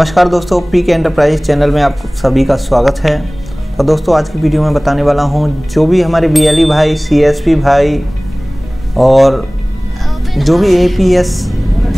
नमस्कार दोस्तों पी के एंटरप्राइज चैनल में आप सभी का स्वागत है। तो दोस्तों, आज की वीडियो में बताने वाला हूँ, जो भी हमारे बीएलई भाई सीएसपी भाई और जो भी एपीएस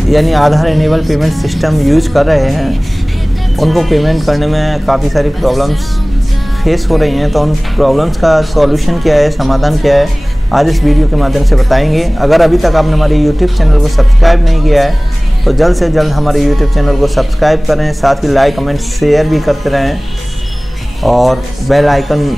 यानी Aadhaar enable payment system use कर रहे हैं, उनको पेमेंट करने में काफ़ी सारी प्रॉब्लम्स फेस हो रही हैं। तो उन प्रॉब्लम्स का सॉल्यूशन क्या है, समाधान क्या है आज इस वीडियो के माध्यम से बताएँगे। अगर अभी तक आपने हमारे यूट्यूब चैनल को सब्सक्राइब नहीं किया है तो जल्द से जल्द हमारे यूट्यूब चैनल को सब्सक्राइब करें, साथ ही लाइक, कमेंट, शेयर भी करते रहें और बेल आइकन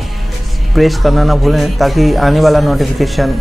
प्रेस करना ना भूलें ताकि आने वाला नोटिफिकेशन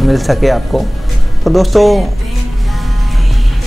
मिल सके आपको। तो दोस्तों,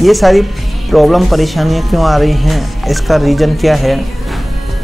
ये सारी प्रॉब्लम परेशानियाँ क्यों आ रही हैं? इसका रीज़न क्या है?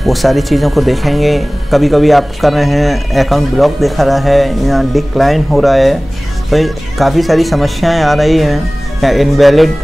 वो सारी चीज़ों को देखेंगे। कभी कभी आप कर रहे हैं अकाउंट ब्लॉक दिखा रहा है, या डिक्लाइन हो रहा है तो काफ़ी सारी समस्याएँ आ रही हैं, या इनवैलिड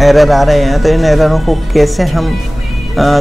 एरर आ रहे हैं तो इन एररों को कैसे हम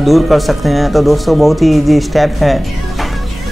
दूर कर सकते हैं? तो दोस्तों, बहुत ही ईजी स्टेप है।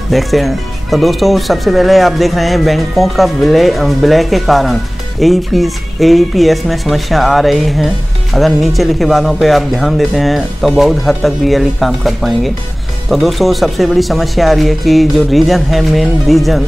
देखते हैं। तो दोस्तों, सबसे पहले आप देख रहे हैं, बैंकों का विलय विलय के कारण ए पी पी एस में समस्या आ रही हैं। अगर नीचे लिखे बातों पे आप ध्यान देते हैं तो बहुत हद तक बी काम कर पाएँगे। तो दोस्तों, सबसे बड़ी समस्या आ रही है कि जो रीजन है मेन रीजन,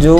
जो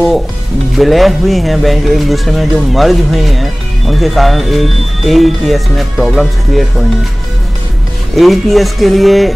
विलय हुई हैं बैंक एक दूसरे में जो मर्ज हुई हैं, उनके कारण एक ए में प्रॉब्लम्स क्रिएट हो। रही हैं एपीएस के लिए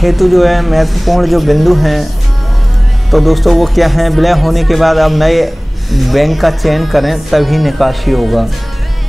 हेतु जो है, महत्वपूर्ण जो बिंदु हैं तो दोस्तों, वो क्या हैं? विलय होने के बाद अब नए बैंक का चयन करें, तभी निकासी होगा।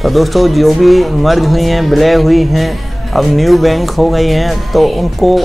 तो दोस्तों, जो भी मर्ज हुई हैं विलय हुई हैं, अब न्यू बैंक हो गई हैं तो उनको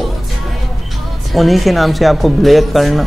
उन्हीं के नाम से आपको ब्लैक करना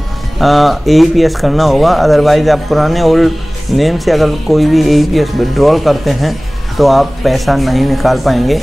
ए पी एस करना होगा। अदरवाइज़ आप पुराने ओल्ड नेम से अगर कोई भी ए पी एस विड्रॉल करते हैं तो आप पैसा नहीं निकाल पाएँगे।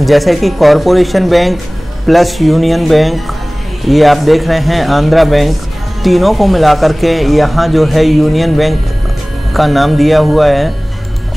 जैसे कि corporation bank plus union bank ये आप देख रहे हैं आंध्रा बैंक तीनों को मिला कर के यहाँ जो है यूनियन बैंक का नाम दिया हुआ है।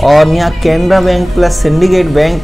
और यहाँ Canara bank plus syndicate bank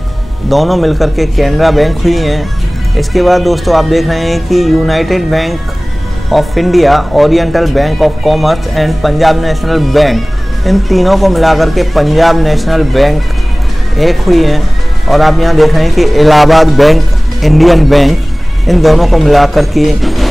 दोनों मिलकर के कैनरा बैंक हुई हैं। इसके बाद दोस्तों आप देख रहे हैं कि united bank of India oriental bank of commerce and Punjab national bank इन तीनों को मिलाकर के पंजाब नेशनल बैंक एक हुई हैं। और आप यहाँ देख रहे हैं कि इलाहाबाद बैंक इंडियन बैंक इन दोनों को मिलाकर के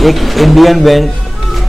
एक इंडियन बैंक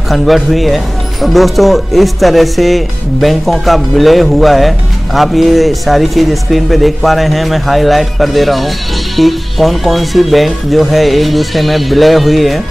कन्वर्ट हुई है। तो दोस्तों, इस तरह से बैंकों का विलय हुआ है। आप ये सारी चीज़ स्क्रीन पे देख पा रहे हैं, मैं हाईलाइट कर दे रहा हूँ कि कौन कौन सी बैंक जो है एक दूसरे में विलय हुई है।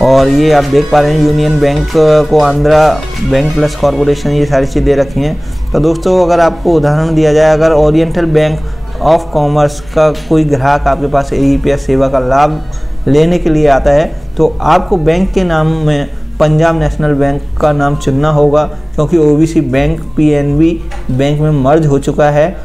और ये आप देख पा रहे हैं यूनियन बैंक को आंध्रा बैंक प्लस कॉरपोरेशन ये सारी चीज़ दे रखी हैं। तो दोस्तों, अगर आपको उदाहरण दिया जाए, अगर ओरिएंटल बैंक ऑफ़ कॉमर्स का कोई ग्राहक आपके पास ए सेवा का लाभ लेने के लिए आता है तो आपको बैंक के नाम में पंजाब नेशनल बैंक का नाम चुनना होगा, क्योंकि ओबीसी बैंक पीएनबी बैंक में मर्ज हो चुका है।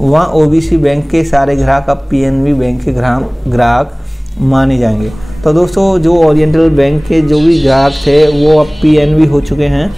वहाँ ओबीसी बैंक के सारे ग्राहक अब पीएनबी बैंक के ग्राहक ग्राहक माने जाएँगे। तो दोस्तों, जो ओरिएंटल बैंक के जो भी ग्राहक थे, वो अब पीएनबी हो चुके हैं।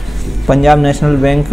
पंजाब नेशनल बैंक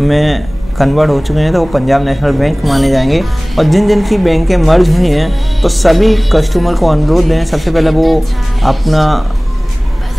में कन्वर्ट हो चुके हैं तो वो पंजाब नेशनल बैंक माने जाएँगे। और जिन जिन की बैंकें मर्ज हुई हैं तो सभी कस्टमर को अनुरोध दें। सबसे पहले वो अपना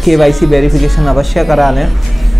के वाई सी वेरीफिकेशन अवश्य करा लें,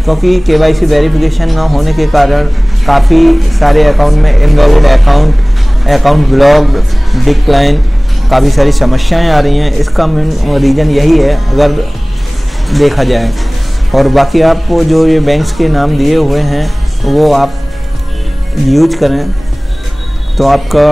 क्योंकि के वाई सी वेरीफिकेशन न होने के कारण काफ़ी सारे अकाउंट में invalid account account block decline काफ़ी सारी समस्याएँ आ रही हैं। इसका मेन रीज़न यही है, अगर देखा जाए। और बाकी आप जो ये बैंक्स के नाम दिए हुए हैं, वो आप यूज़ करें। तो आपका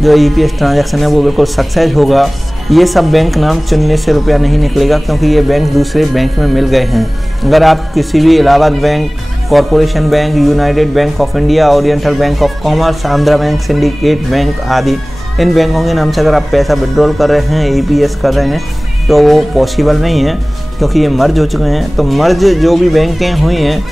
जो ई पी ट्रांजेक्शन है, वो बिल्कुल सक्सेस होगा। ये सब बैंक नाम चुनने से रुपया नहीं निकलेगा क्योंकि ये बैंक दूसरे बैंक में मिल गए हैं। अगर आप किसी भी Allahabad bank corporation bank united bank of India oriental bank of commerce Andhra bank syndicate bank आदि, इन बैंकों के नाम से अगर आप पैसा विड्रॉल कर रहे हैं ए कर रहे हैं तो वो पॉसिबल नहीं है क्योंकि ये मर्ज हो चुके हैं। तो मर्ज जो भी बैंकें हुई हैं,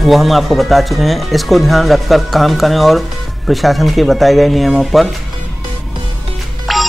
वो हम आपको बता चुके हैं। इसको ध्यान रखकर काम करें और प्रशासन के बताए गए नियमों पर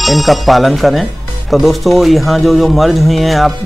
इनका पालन करें। तो दोस्तों, यहाँ जो जो मर्ज हुई हैं, आप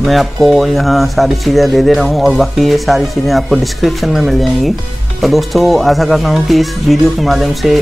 मैं आपको यहाँ सारी चीज़ें दे दे रहा हूँ और बाकी ये सारी चीज़ें आपको डिस्क्रिप्शन में मिल जाएँगी। तो दोस्तों, आशा करता हूँ कि इस वीडियो के माध्यम से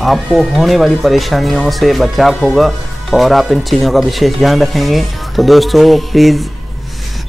आपको होने वाली परेशानियों से बचाव होगा और आप इन चीज़ों का विशेष ध्यान रखेंगे। तो दोस्तों प्लीज़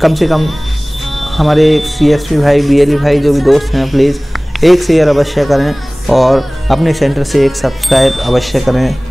कम से कम हमारे सी एस पी भाई बीएल भाई जो भी दोस्त हैं प्लीज़ एक शेयर अवश्य करें और अपने सेंटर से एक सब्सक्राइब अवश्य करें।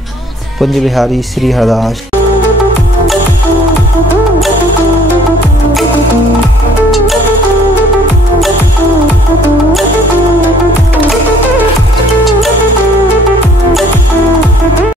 कुंज बिहारी श्री हरदास।